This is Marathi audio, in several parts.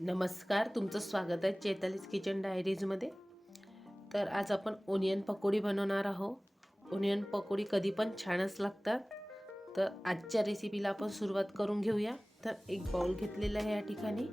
नमस्कार तुमचं स्वागत आहे चैतालीस किचन डायरीजमध्ये. तर आज आपण ओनियन पकोडी बनवणार आहोत. ओनियन पकोडी कधी पण छानच लागतात. तर आजच्या रेसिपीला आपण सुरुवात करून घेऊया. तर एक बाउल घेतलेला आहे या ठिकाणी.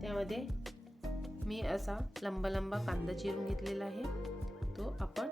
त्यामध्ये मी असा लंबा लंबा कांदा चिरून घेतलेला आहे. तो आपण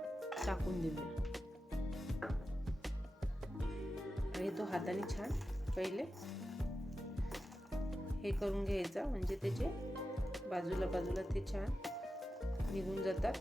टाकून देऊया. आणि तो हाताने छान पहिले हे करून घ्यायचा. म्हणजे त्याचे बाजूला बाजूला ते छान निघून जातात.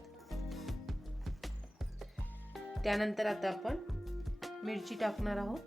त्यानंतर आता आपण मिरची टाकणार आहोत.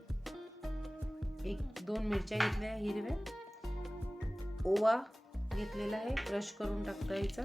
एक दोन मिरच्या घेतल्या हिरव्या. ओवा घेतलेला आहे. क्रश करून टाकता यायचा.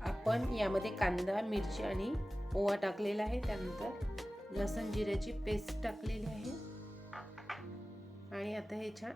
आपण यामध्ये कांदा मिरची आणि ओवा टाकलेला आहे. त्यानंतर लसण जिऱ्याची पेस्ट टाकलेली आहे. आणि आता हे छान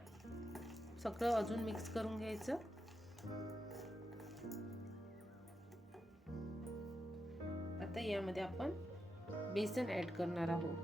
सगळं अजून मिक्स करून घ्यायचं. आता यामध्ये आपण बेसन ॲड करणार आहोत.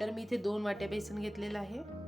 तर मी इथे दोन वाट्या बेसन घेतलेलं आहे.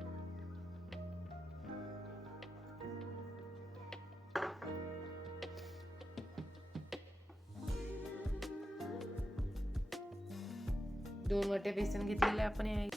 दोन वाटे बेसन घेतलेलं आपण या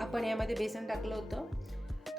आपण यामध्ये बेसन टाकलं होतं.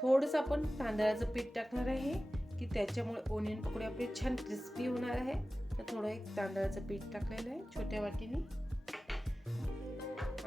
थोडंसं आपण तांदळाचं पीठ टाकणार आहे की त्याच्यामुळे ओनियन पकोडे आपले छान क्रिस्पी होणार आहे. तर थोडं एक तांदळाचं पीठ टाकलेलं आहे छोट्या वाटीने.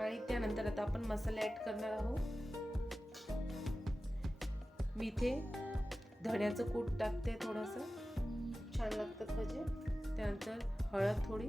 आणि त्यानंतर आता आपण मसाले ॲड करणार आहोत. मी इथे धण्याचं कूट टाकते थोडंसं. छान लागतात म्हणजे. त्यानंतर हळद थोडी.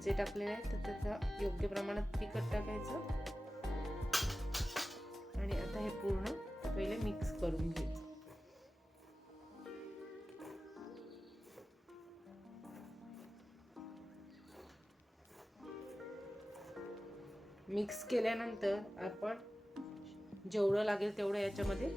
जे टाकलेले आहेत तर त्याचा योग्य प्रमाणात तिखट टाकायचं. आणि आता हे पूर्ण पहिले मिक्स करून घ्यायचं. मिक्स केल्यानंतर आपण जेवढं लागेल तेवढं याच्यामध्ये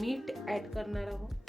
मीठ ॲड करणार आहोत.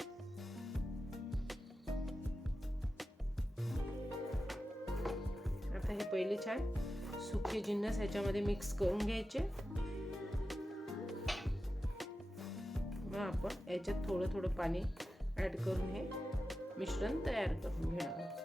आता हे पहिले छान सुके जिन्नस ह्याच्यामध्ये मिक्स करून घ्यायचे. मग आपण याच्यात थोडं थोडं पाणी ॲड करून हे मिश्रण तयार करून घेणार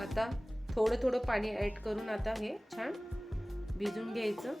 आता थोडं थोडं पाणी ॲड करून आता हे छान भिजून घ्यायचं.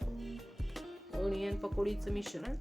ओनियन पकोडीचं मिश्रण.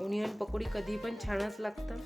ओनियन पकोडी कधी पण छानच लागतं.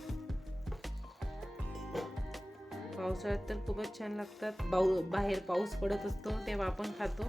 पावसाळ्यात तर खूपच छान लागतात. बाऊ बाहेर पाऊस पडत असतो तेव्हा आपण खातो.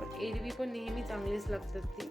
पण एरवी पण नेहमी चांगलीच लागतात ती.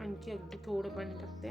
आणखी अगदी थोडं पाणी टाकते.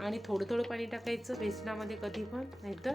आणि थोडं थोडं पाणी टाकायचं बेसनामध्ये कधी पण नाहीतर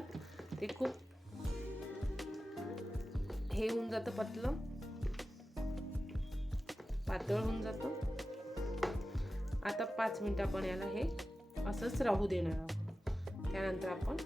ते खूप हे होऊन जातं पतलं. पातळ होऊन जातं. आता पाच मिनटं आपण याला हे असंच राहू देणार आहोत. त्यानंतर आपण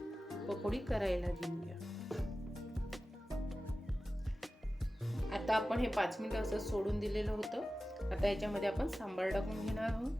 पकोडी करायला घेऊया. आता आपण हे पाच मिनिटं असं सोडून दिलेलं होतं. आता याच्यामध्ये आपण सांबार टाकून घेणार आहोत.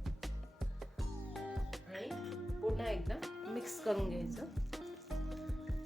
पुन्हा एकदा मिक्स करून घ्यायचं.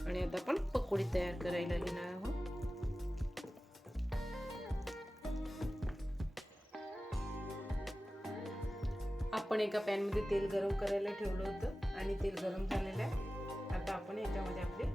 आणि आता आपण पकोडी तयार करायला घेणार आहोत. आपण एका पॅनमध्ये तेल गरम करायला ठेवलं होतं आणि तेल गरम झालेलं आहे. आता आपण याच्यामध्ये आपली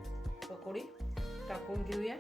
पकोडी टाकून घेऊया.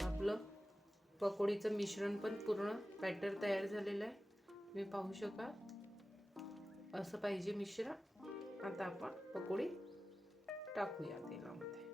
आपलं पकोडीचं मिश्रण पण पूर्ण बॅटर तयार झालेलं आहे. तुम्ही पाहू शका असं पाहिजे मिश्रण. आता आपण पकोडी टाकूया तेलामध्ये.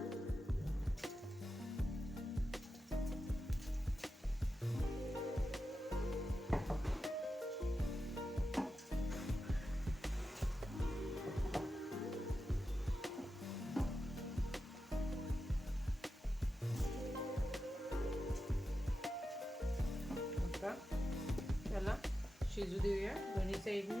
शिजू देऊया. दोन्ही साईडनी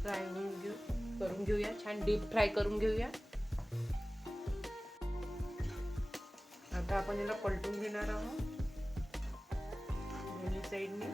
फ्राय होऊन घेऊ करून घेऊया. छान डीप फ्राय करून घेऊया. आता आपण याला पलटून घेणार आहोत. दोन्ही साईडनी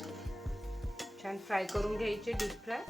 छान फ्राय करून घ्यायचे डीप फ्राय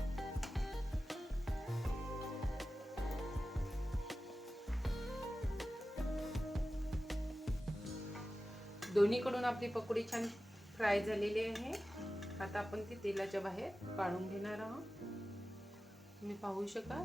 दोन्हीकडून आपली पकोडी छान फ्राय झालेली आहे. आता आपण ती तेलाच्या बाहेर काढून घेणार आहोत. तुम्ही पाहू शकाल.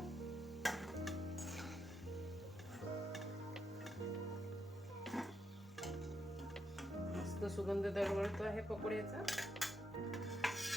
मस्त सुगंध दरवळतो आहे पकोड्याचा.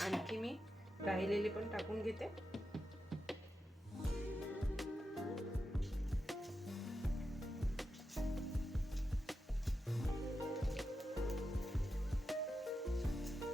आणखी मी राहिलेली पण टाकून घेते.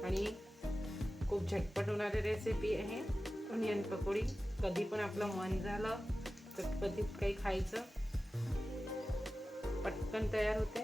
आणि झटपट होणारी रेसिपी आहे. ओनियन पकोडी. कधी पण आपलं मन झालं चटपटीत काही खायचं पटकन तयार होते.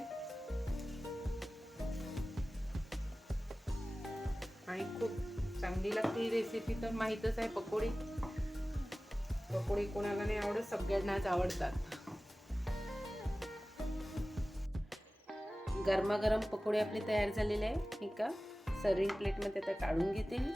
आणि खूप चांगली लागते ही रेसिपी तर माहीतच आहे पकोडी. पकोडी कोणाला नाही आवडत सगळ्यांनाच आवडतात. गरमागरम पकोडे आपले तयार झालेले आहे एका सर्विंग प्लेटमध्ये आता काढून घेते मी.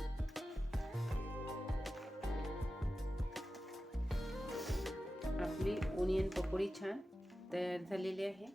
आपली ओनियन पकोडी छान तयार झालेली आहे.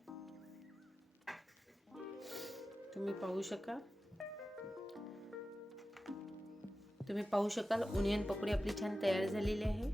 तुम्ही पाहू शकाल. तुम्ही पाहू शकाल ओनियन पकोडी आपली छान तयार झालेली आहे.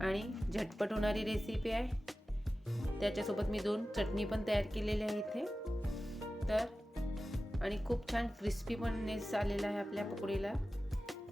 आणि झटपट होणारी रेसिपी आहे. त्याच्यासोबत मी दोन चटणी पण तयार केलेली आहे इथे. तर आणि खूप छान क्रिस्पी पण आलेला आहे आपल्या पकोडीला.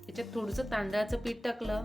याच्यात थोडंसं तांदळाचं पीठ टाकलं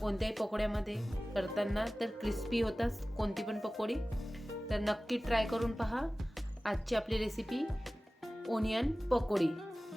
कोणत्याही पकोड्यामध्ये करताना तर क्रिस्पी होतात कोणती पण पकोडी. तर नक्की ट्राय करून पहा. आजची आपली रेसिपी ओनियन पकोडी.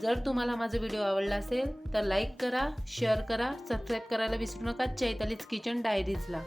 जर तुम्हाला माझा व्हिडिओ आवडला असेल तर लाईक करा शेअर करा सबस्क्राईब करायला विसरू नका. चैतालीच किचन डायरीजला